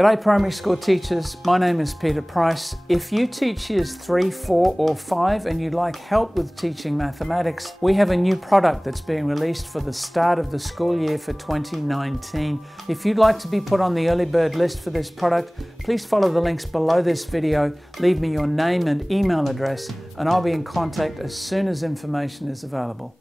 G'day primary school teachers, my name is Peter Price. If you teach years 3, 4 or 5 and you'd like help with teaching mathematics, we have a new product that's being released for the start of the school year for 2019. If you'd like to be put on the early bird list for this product, please follow the links below this video, leave me your name and email address and I'll be in contact as soon as information is available.